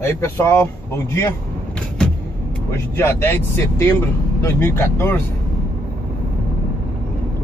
Aí pessoal, bom dia. Hoje dia 10 de setembro de 2014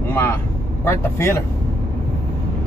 Uma quarta-feira.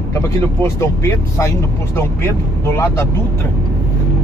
Estamos aqui no posto Dom Pedro, saindo do posto Dom Pedro Do lado da Dutra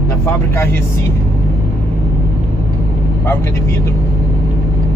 Da fábrica AGC Fábrica de vidro.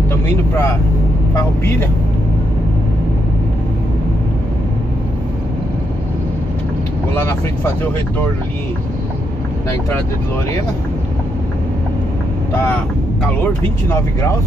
Estamos indo para Farroupilha. Vou lá na frente fazer o retorno ali na entrada de Lorena. Tá calor, 29 graus.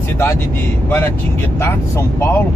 Cidade de Guaratinguetá, São Paulo.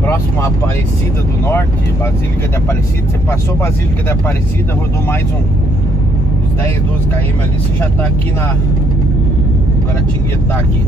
Próximo a Aparecida do Norte, Basílica de Aparecida. Você passou Basílica de Aparecida, rodou mais um, uns 10, 12 km ali. Você já tá aqui na Guaratinguetá aqui.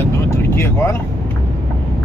Dutra aqui agora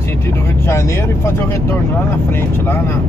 Sentido Rio de Janeiro e fazer o retorno lá na frente, lá na,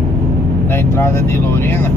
na entrada de Lorena.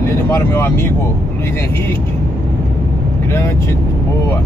Ali mora meu amigo Luiz Henrique. Grande, boa.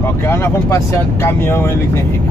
Qualquer hora nós vamos passear de caminhão, hein, Luiz Henrique?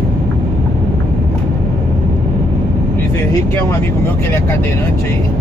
Luiz Henrique é um amigo meu que ele é cadeirante aí.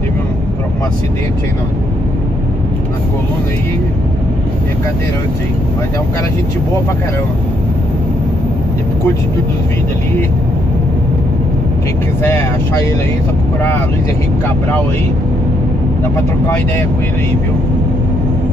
Teve um, um acidente aí no, na coluna aí é cadeirante aí. Mas é um cara gente boa pra caramba. Ele curte tudo os vídeos ali. Quem quiser achar ele aí, é só procurar Luiz Henrique Cabral aí. Dá pra trocar uma ideia com ele aí, viu?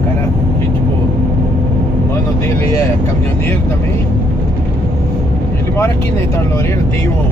Cara, gente boa. O mano dele é caminhoneiro também. Ele mora aqui na Entrada Loureira, tem o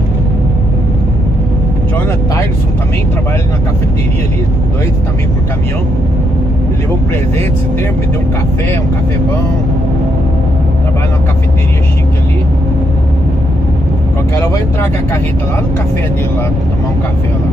Jonathan Tyson também, trabalha na cafeteria ali, doido também por caminhão levou um presente esse tempo, me deu um café, um café bom. Trabalha numa cafeteria chique ali. Qualquer hora eu vou entrar com a carreta lá no café dele lá, tomar um café lá.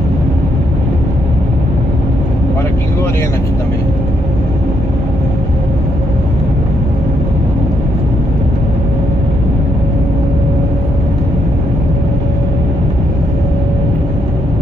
Olha aqui em Lorena aqui também.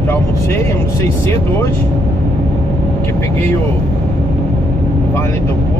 Já almocei, almocei cedo hoje. Porque peguei o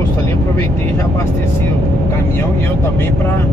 posto ali, aproveitei e já abasteci o caminhão e eu também pra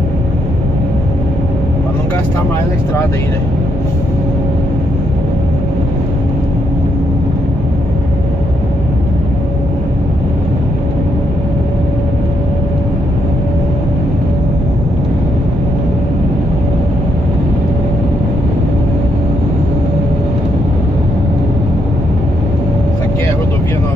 não gastar mais na estrada aí, né?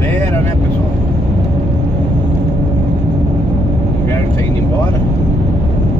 Chegando a primavera, né, pessoal? O inverno tá indo embora.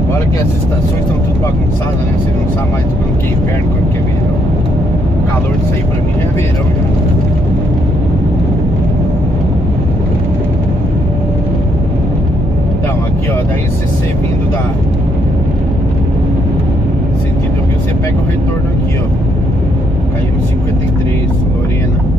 Agora que as estações estão tudo bagunçadas, né? Você não sabe mais quando que é inverno, quando que é verão. O calor disso aí pra mim já é verão já. Então, aqui ó, daí você vindo da sentido Rio, você pega o retorno aqui, ó. Caímos 53, Lorena.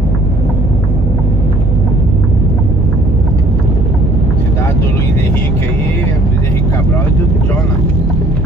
do Luiz Henrique aí, Luiz Henrique Cabral e do Jonah.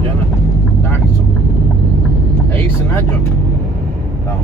Jonah Tarson. É isso, né, John? Então.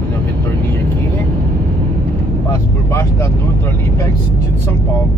Fazer um retorninho aqui. Da Dutra ali e pego sentido São Paulo.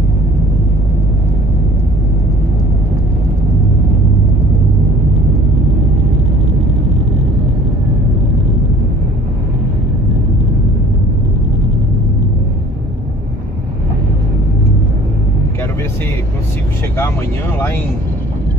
Quero ver se consigo chegar amanhã lá em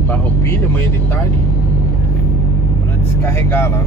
Barroupilha, amanhã de tarde Pra descarregar lá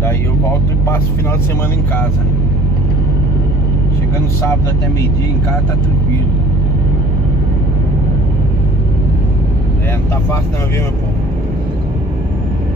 Daí eu volto e passo o final de semana em casa Chegando sábado até meio-dia em casa tá tranquilo. É, não tá fácil não, viu meu povo?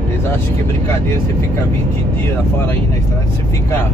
Eles acham que é brincadeira Você fica 20 dias fora aí na estrada Você fica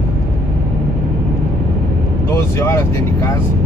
12 horas dentro de casa.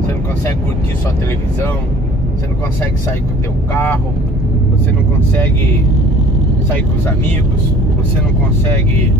Você não consegue curtir sua televisão Você não consegue sair com o teu carro Você não consegue sair com os amigos Você não consegue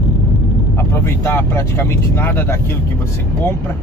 aproveitar praticamente nada daquilo que você compra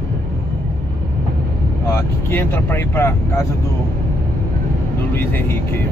aqui que entra para ir para casa do, do Luiz Henrique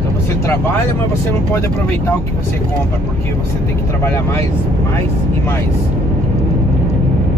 Então você trabalha, mas você não pode aproveitar o que você compra Porque você tem que trabalhar mais, mais e mais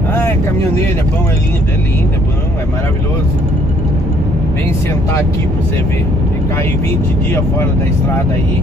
ah, caminhoneiro, é bom, é lindo, é lindo, é bom, é maravilhoso. Vem sentar aqui pra você ver. Ficar aí 20 dias fora da estrada aí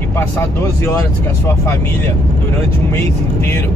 e passar 12 horas com a sua família durante um mês inteiro.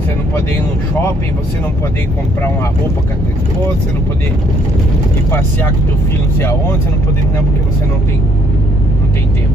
Você não poder ir no shopping, você não poder comprar uma roupa com a tua esposa, você não poder ir passear com teu filho não sei aonde, você não poder não porque você não tem, não tem tempo.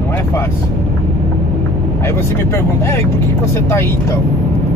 Não é fácil. Aí você me pergunta, é, por que você tá aí então?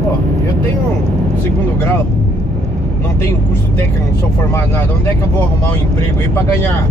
Pô, eu tenho segundo grau, não tenho curso técnico, não sou formado nada. Onde é que eu vou arrumar um emprego aí pra ganhar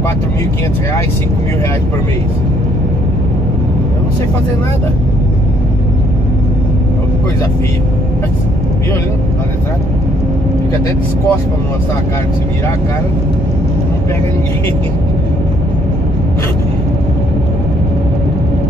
4.500 reais, 5 mil reais por mês? Eu não sei fazer nada. É coisa feia. Viu ali na estrada? Fica até descosta pra mostrar a cara, se virar a cara, não pega ninguém.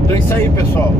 Então é isso aí, pessoal.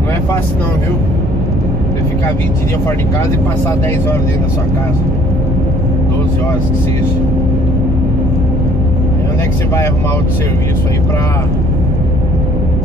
Não é fácil não, viu? Você ficar 20 dias fora de casa e passar 10 horas dentro da sua casa. 12 horas que seja. Que você vai arrumar outro serviço aí pra,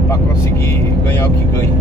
pra conseguir ganhar o que ganha?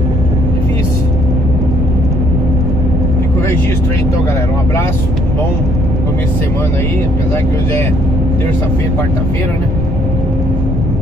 Difícil. Fica o registro aí então, galera. Um abraço, um bom começo de semana aí. Apesar que hoje é terça-feira, quarta-feira, né?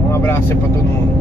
Um abraço aí pra todo mundo.